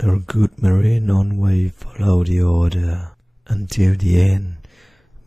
A good marine always follow the order until the end,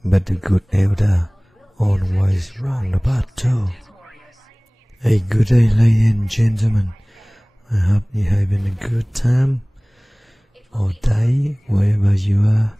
but the good Eldar always run the battle. A good day, ladies and gentlemen. I hope you're having a good time or day wherever you are.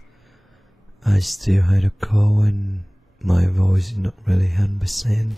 I still had a cold and my voice is not really 100%.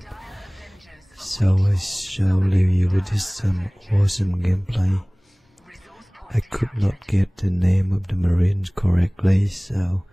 So I shall leave you with this some awesome gameplay. I could not get the name of the marines correctly, so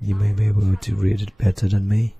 you may be able to read it better than me.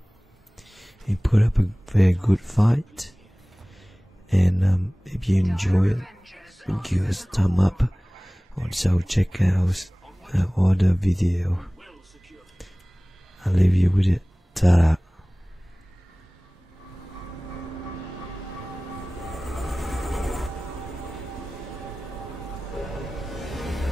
He put up a very good fight, and um, if you enjoy it, give us a thumb up. Also check out our other video. I'll leave you with it. Ta-da. Complete.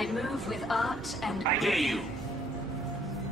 I move with art and I hear you.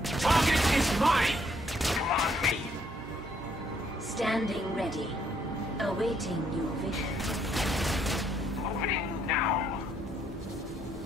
Target is mine. Command me. standing ready. Awaiting your vision. Moving now.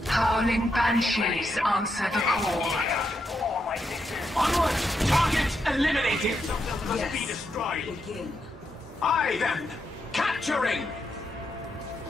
Howling banshees answer the call. Onward! Target eliminated! Must be destroyed. I then, capturing!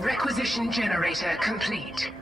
Requisition generator complete.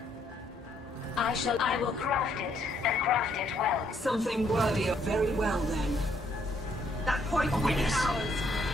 I shall. I will craft it and craft it well. Something worthy of very well then. That point A witness.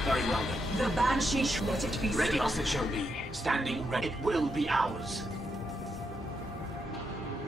Very well then. The Banshee sh- let it be Ready so. as it shall be. Standing ready. It will be ours.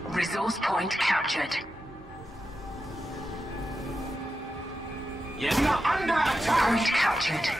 Resource point captured. Yes. We are under attack! Point captured.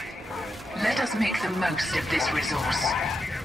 Let us make the most of this resource.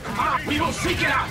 Command, we will seek it out!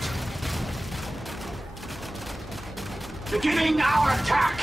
Beginning our attack!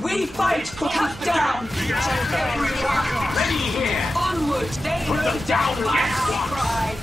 We fight! To cut down! Each and every one! Ready here! Onward! They Put them down, lads! cry!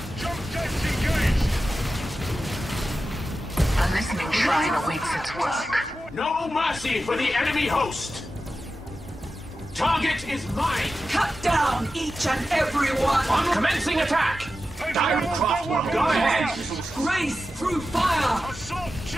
A listening shrine awaits its work. No mercy for the enemy host! Target is mine! Cut down each and every one! On commencing attack! Direct craft will go ahead! Grace through fire!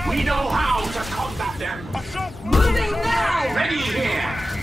We know how to combat them! Moving now! Ready here!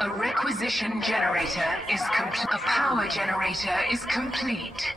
A requisition generator is complete. A power generator is complete.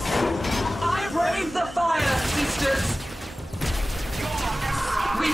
I brave the fire, sisters!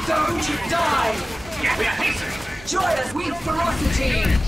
Don't you die! Yeah, we are hastening! Joyous with ferocity!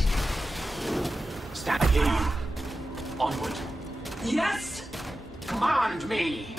Stand here. Onward. Yes! Command me!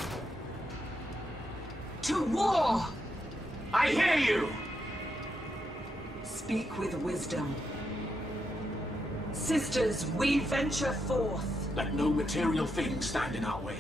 To war! I hear you! Speak with wisdom. Sisters, we venture forth. Let no material thing stand in our way.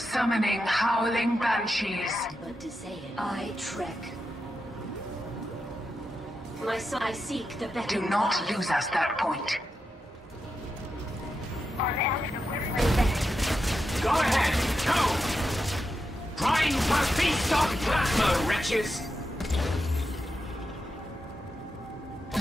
Summoning howling banshees. But to say it, I trek. My son, I seek the better. Do not lose us that point. Go ahead! Go! Trying for feast on plasma, wretches!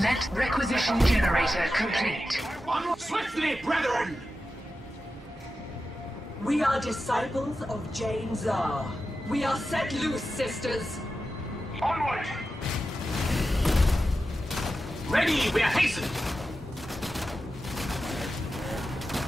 Let requisition generator complete. Onward swiftly, brethren! We are disciples of Jain Zar. We are set loose, sisters. Onward! Ready, we are hastened!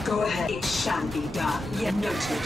Go ahead. It shall be done. Yet noted.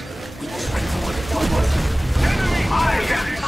I am!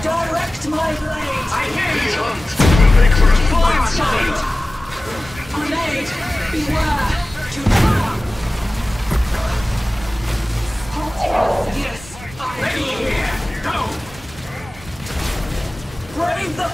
Direct my blade. I hear you! Void shade. Blade. Beware. To Yes. I Ready here!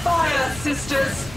Fire, sisters!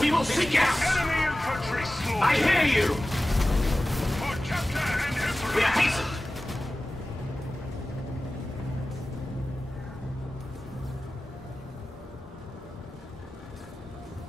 We will seek out! Enemy infantry slaughtered. I hear you! For chapter and emperor. We are hastened!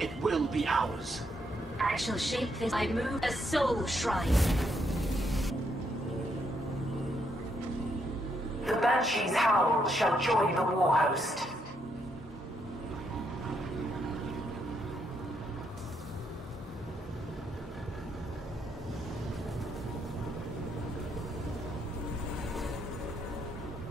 It will be ours. I shall shape this. I move a soul shrine. The Banshee's howl shall join the war host.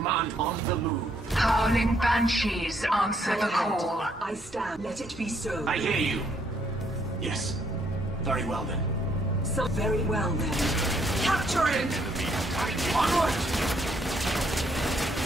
Command on the move. Howling banshees answer the call. I stand. Let it be so. I hear you. Yes. Very well then. So very well then. Capturing! Onward!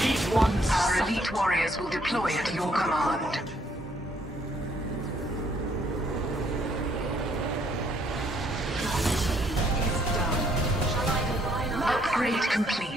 These ones Our elite warriors will deploy at your command. Shall I divine our Upgrade complete.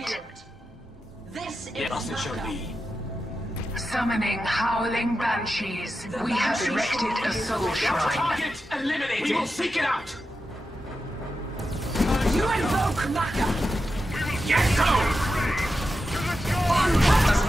Summoning howling banshees. We have erected a soul shrine. Target eliminated! We will seek it out! You invoke Macha! Get go! Requisition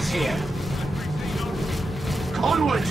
is here! Onward!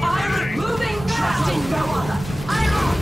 I'm moving trusting no other. I'm!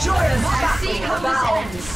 Joyous I see battle how abounds. this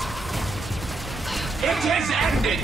ends. It is ended!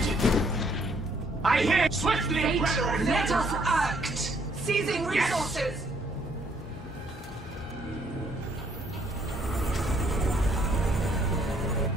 I hear swiftly, brethren! Let us act! Seizing resources!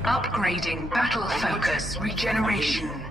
Upgrading battle focus regeneration.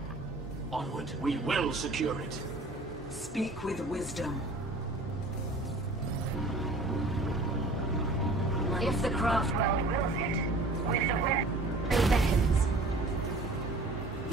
Onward, we will secure it. Speak with wisdom. If the craft wills it, with the weapon beckons.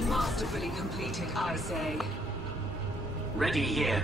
Masterfully completed, I say. Ready here.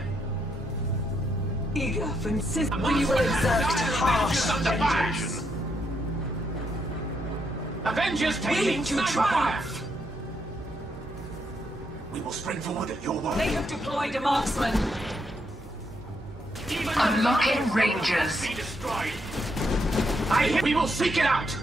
Eager for sis- We will exert harsh Avengers under vengeance. Avengers taking to triumph! We will spring forward at your word. They have deployed a marksman. Even Unlocking rangers. be destroyed. I. We will seek it out.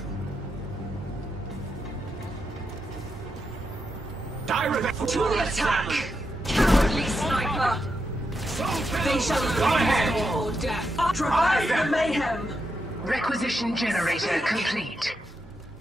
Die Revenge To the attack! Cowardly sniper! They shall Go ahead. or death. Traverse the mayhem! Requisition generator complete.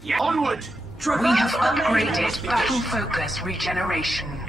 Yeah. Onward. Traverse We have upgraded battle focus regeneration.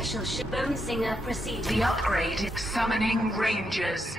I shall sh- Bone Singer proceed. The upgrade is summoning rangers.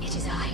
It is I.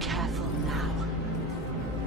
Careful now.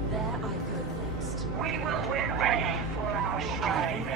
There I go next. We will win ready for our shrine.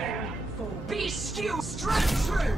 For beast you straight through!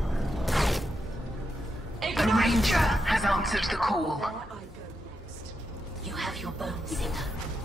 A Ignite! ranger has answered the call. There I go next. You have your Bone Singer.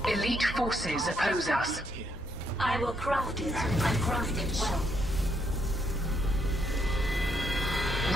Elite forces oppose us. I will craft it, and craft it well.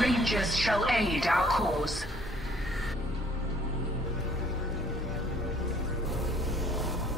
Rangers shall aid our cause.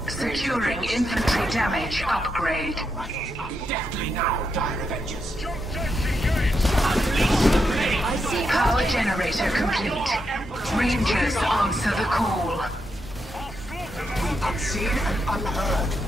Securing infantry damage upgrade. Deftly now, Dire Avengers. Jump jets engaged. I see Power generator complete. Rangers answer the call. I'll slaughter them. Unseen and unheard.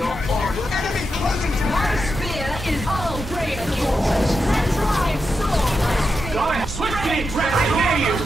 Your Order. Enemy closing to My spear is all brave and forward. And drive sword! Swiftly, Brett. I hear you.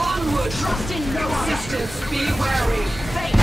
Onward! Trust in no sisters! Be wary! Fate!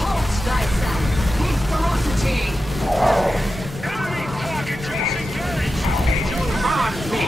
Halt thyself! With ferocity! target. On me.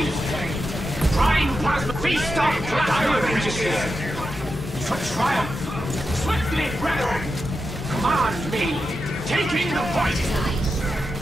Prime plasma. Feast on Revengers here. For triumph. Swiftly, brethren. Command me. Taking the fight.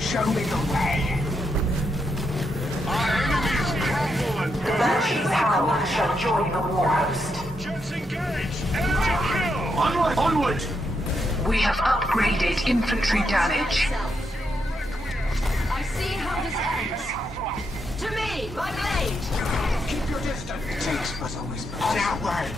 Show me the way. Our enemies crumble and The Banshee's power shall join the war host. Jets Let's engage! Kill! Onward! Onward! We have upgraded infantry damage. I see how this ends. To me, my blade! Keep your distance. It takes but a whisper. On our way.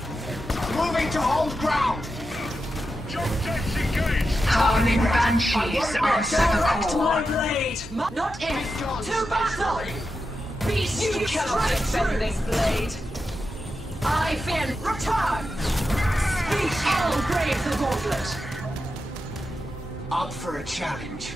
Moving to hold ground. Howling banshees the Direct my blade! Ma- Not if! To battle! Beast, you cannot defend this blade! I fear return! Speak! I'll brave the gauntlet! Up for a challenge.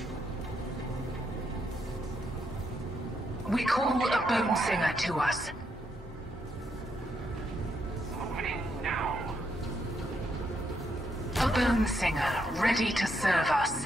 We call a bone singer to us. Bone singer ready to serve us.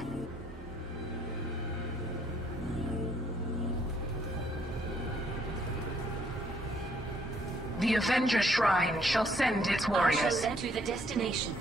The Avenger Shrine shall send its I shall warriors. to the destination.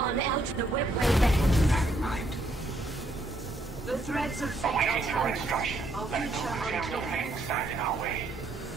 On out the webway beckons. That in mind. The threads of fate Waiting for tell me. instruction. Our Let no future potential unclear. things stand in our way.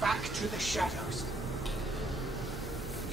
Back to the shadows.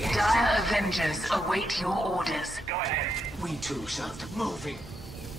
Dire Avengers await your orders. Go ahead. We too shall moving.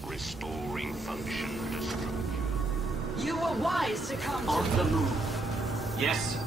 Restoring function destroyed. You were wise to come to On the move. Yes.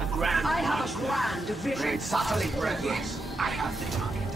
A grand I have a grand vision. Great subtly. Yes, I have the target.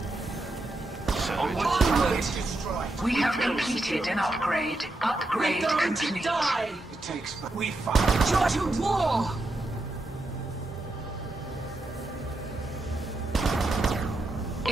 Onward. Onward. Destroy. We have completed an upgrade. Upgrade to complete. die! It takes but we fight. Joy to war!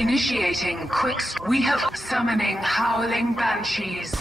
Initiating quick. st- We have summoning howling banshees.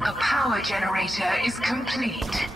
A power generator is complete.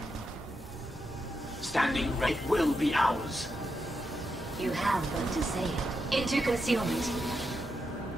Standing ready will be ours. You have but to say it. Into concealment.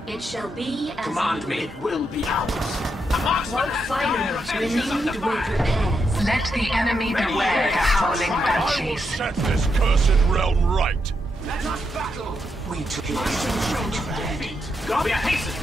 It shall be as Command me. It will be ours. A marksman. Finally, Avengers of the renewed with fire. Let the enemy beware the howling I will banshees. set this cursed realm right! Let us battle. We took it. defeat. God, we are hastened.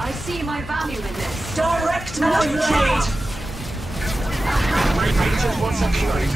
I see my value in this. Direct my blade! Rangers will secure it.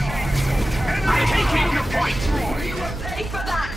I'm taking the point. You will pay for that!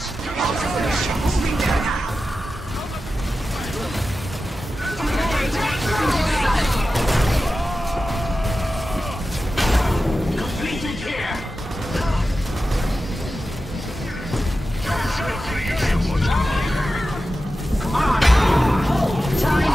Completed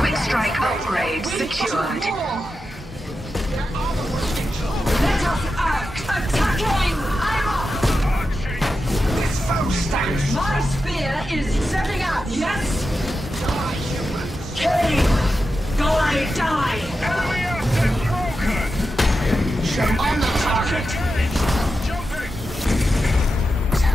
Quick strike upgrade secured.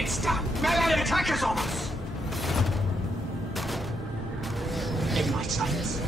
It's done. Melee attackers on us. In my sights.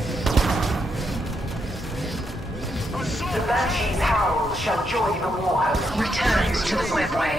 The Banshee's howl shall join the warhost. Returns to the webway.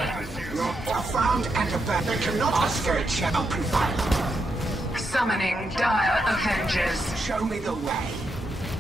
Are found and abandoned. They cannot escape. Shall open fire. Summoning dire Avengers. Show me the way.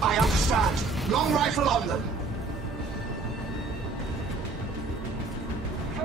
I understand. Long rifle on them.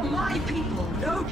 My people, no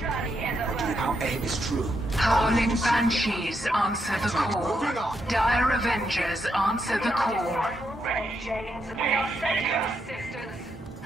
Our aim is true. Howling banshees answer the call. Dire Avengers answer the call.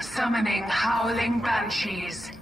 Summoning howling banshees.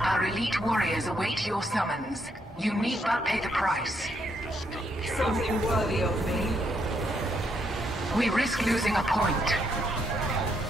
Our elite warriors await your summons. You need but pay the price. something worthy of me. We risk losing a point.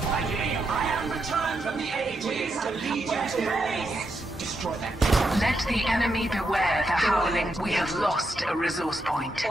I am returned from the ages to lead you to Destroy them. Let the enemy beware the howling. We have lost a resource point.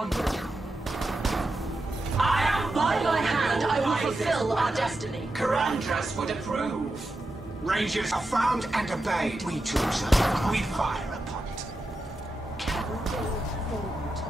I am by my hand, I will fulfill our destiny. Karandras would approve. Rangers are found and obeyed. We too shall. We fire upon it.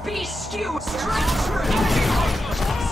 Be skewed! Strike through!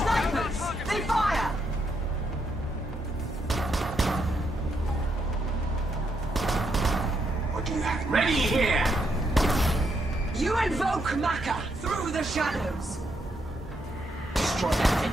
Snipers! They fire! Ready here! You invoke Macha through the shadows. Destroy that thing.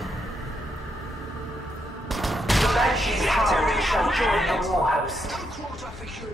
The Banshee's howl shall join the war host.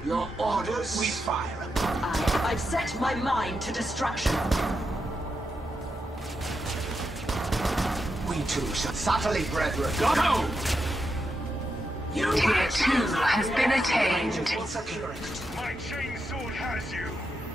Your orders? We fire. I, I've set my mind to destruction. We too shall subtly, brethren. Go! Go! Tier 2 has been attained. My chainsword has you.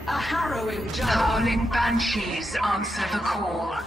A harrowing journey. Howling banshees answer the call.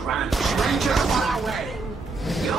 Grand stranger, far away.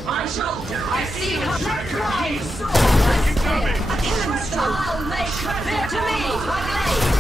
I shall do. I see her flying sword. A killing stone. I'll make clear to me my blade.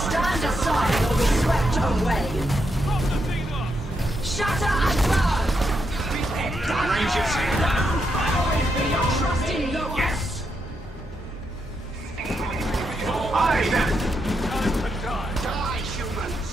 Stand aside or be swept away. Shatter. Rangers here now. Trust in no one. Yes! Then! Die, humans!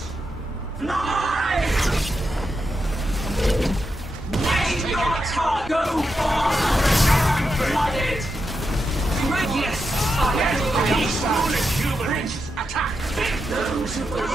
Your tongue! Go far! Flooded! Yes! Yes, foolish humans! Attack! Those who will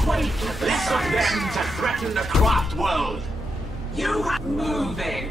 quake Less of them to threaten the craft world! You have moving!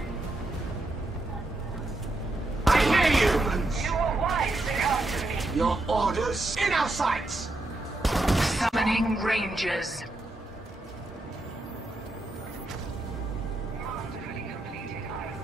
Your orders in our sights! Summoning rangers.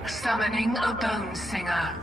Summoning a bone singer.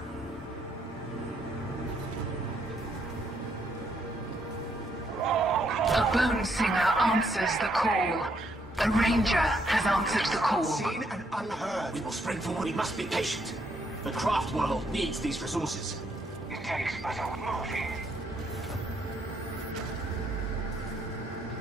A bone singer answers the call. A ranger has answered the call. And unheard. We will spring forward. We must be patient. The craft world needs these resources. It takes but a moving.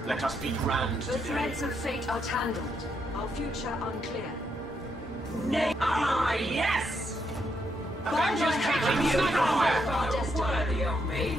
Let us be grand The today. threads of fate are tangled. Our future unclear. Nay, ah, yes! Avengers taking you nowhere! Worthy of me.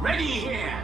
Ready here.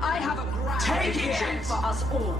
I have a grand Take it! for us all.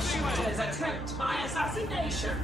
Shooters attempt my assassination.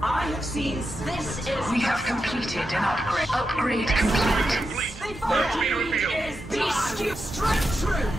I have seen This is We have completed an upgrade. Upgrade complete. the fire is the skew straight through.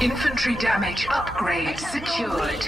Infantry damage upgrade secured.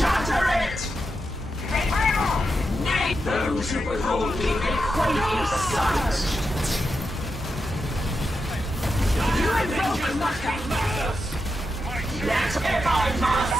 shatter it! Those who behold me may quake in sight. You. Let if I must.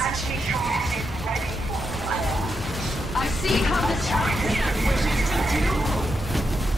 I see how the champion wishes to do.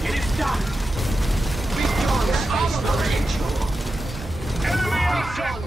It is done. Rejoice, faithful.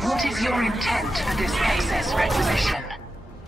What is your intent for this access requisition?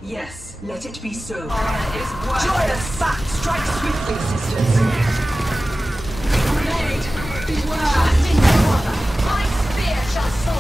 Yes, let it be so. Joyous fact strike swiftly, sisters. Saw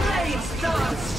blades thirst.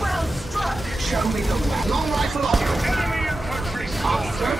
Well struck. Show me the way. Long rifle on.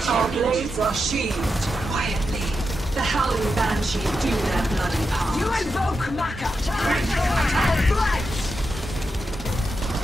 Our blades are sheathed. Quietly. The howling banshees do their bloody part. You invoke Macha. Our flags.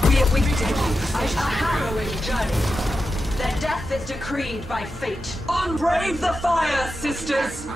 We are with you. A harrowing journey. Their death is decreed by fate. On brave the fire, sisters.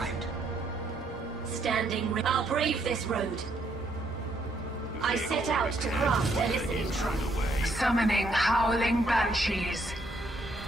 Standing. ri- I'll brave this road. I set out to craft a listening trunk. Summoning howling banshees.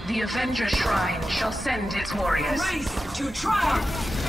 The Avenger Shrine shall send its warriors. Race to triumph.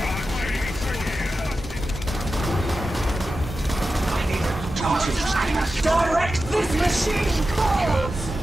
Direct this machine falls.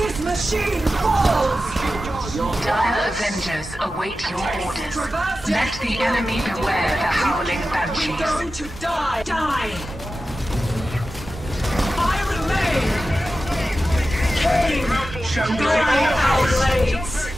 This machine falls. Your dire Avengers await your orders. Let the enemy beware the howling We banshees. go to die. Die. I remain. Came. Show me Glory our blades.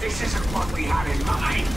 This isn't what we had in mind.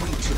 We too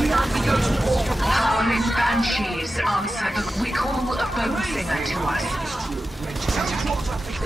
We are we go to war. Howling banshees answer the. We call a bone singer to us.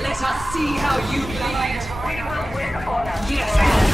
Let us see how you bleed. Yes.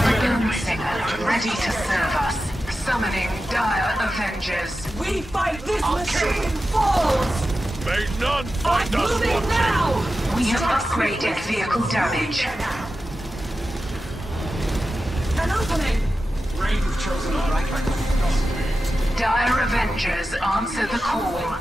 A bone singer ready to serve us. Summoning dire Avengers. We fight. This machine falls. May none I'm find us moving wanting. now. We We have upgraded vehicle damage. An opening! Brave chosen right. Dire Avengers answer the call.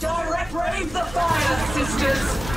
Direct brave the fire, sisters!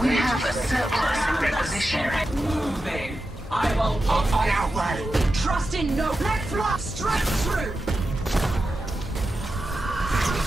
We have a surplus in requisition. Moving! I will put on our way! Trust in no- Let fly straight through!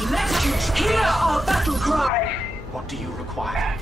Let you hear our battle cry! What do you require?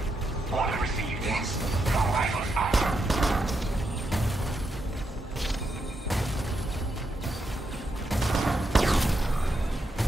Order received. Yes. Your rifles out.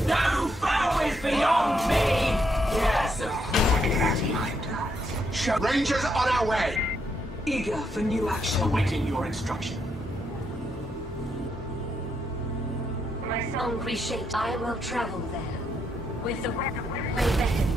No foe is beyond me! Yes, of course. That's mind. Show Rangers on our way! Eager for new action. Awaiting your instruction. My song reshaped. I will travel there. With the way beckons.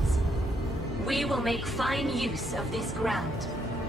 We will make fine use of this ground.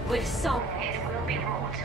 With song it will be wrought.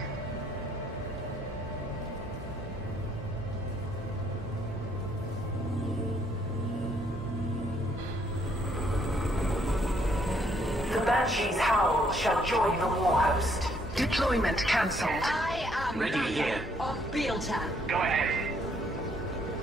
The Banshee's howl shall join the war host. Deployment cancelled. I am Ready here. of Biel-Tan. Go ahead.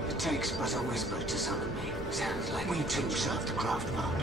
It takes but a whisper to summon me. Sounds like we too serve the craft part.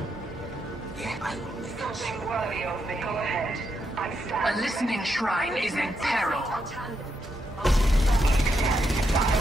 Something worthy of me. Go ahead. I A stand. listening shrine is in peril.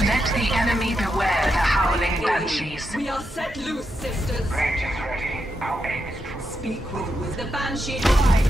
Let the enemy beware the howling banshees. We are set loose, sisters. Rangers ready. Our aim is true. Speak with wisdom. The Banshee cry.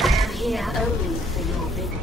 I am here only for your bidding.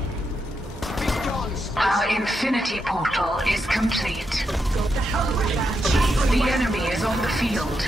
Our infinity portal is complete. The hungry Banshee. The enemy is on the field.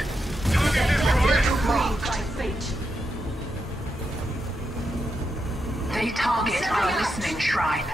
Grieved by fate. They target our listening shrine.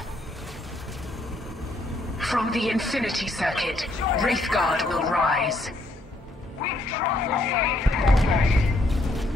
From the infinity circuit, Wraithguard will rise.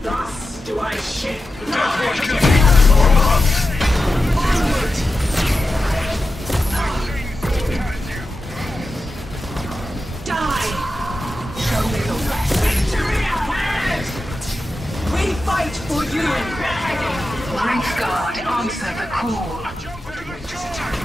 Thus do I shape. Die! We fight for you! Wraithguard, answer the call.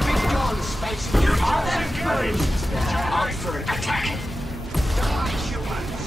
Big guns, space. You're there foes? Out for an attack. Die, humans.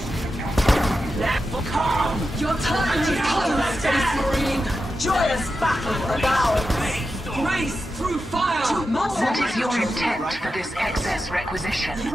Let come. Your time has come, Space Marine! Joyous battle ours! Grace through fire! What is your intent for this excess requisition? A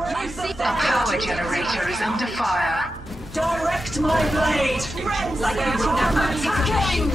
power generator is under fire. Direct my blade! Like you would never attacking!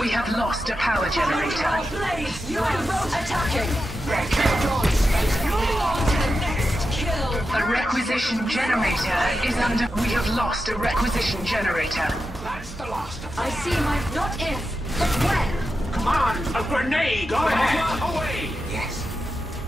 We have lost a power generator. My blade! You are attacking! Move on to the next kill! A requisition generator is under... We have lost a requisition generator. That's the last of I see my not if, but when. Command, a grenade! Go ahead! Away! Yes.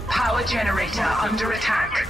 Power generator under attack.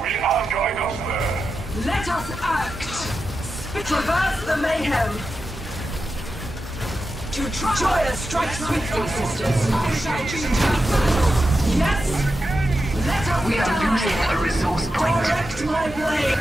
We are going over. Let us act! Traverse the mayhem! To try! Joya strike swiftly, sisters! Yes! Let us We are die! losing a resource point. Direct my blade!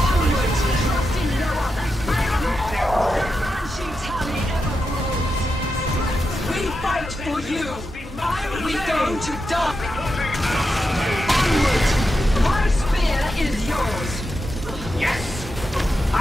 Onward! Trust no other! The Banshee tally ever grows! We fight for you! We go to die!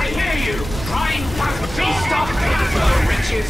I hear you! Trying to feast off the riches!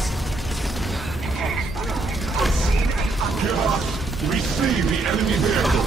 Receive the enemy vehicle.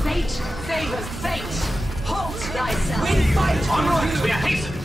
Fate favors fate! Halt thyself! We fight for Onwards, you! we are hastening!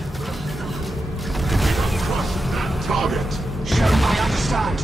Target. Show I understand.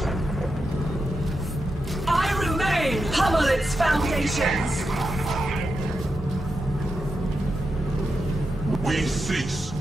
I remain! Pummel its foundations! We cease.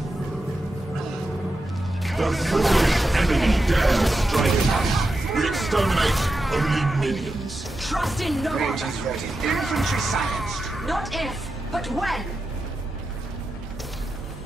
The foolish enemy dares strike us. We exterminate only minions. Trust in no one! Rangers ready. Infantry silenced. Not if, but when!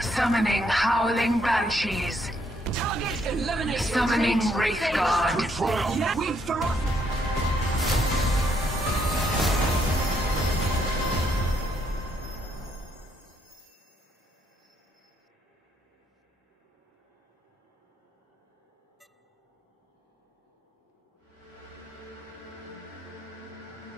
Summoning howling banshees. Target eliminated. Summoning Wraithguard. Guard. Yeah, we ferocity.